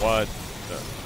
What the?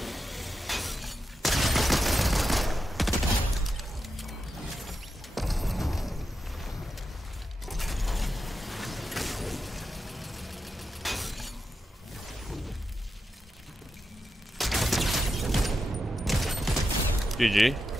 GG.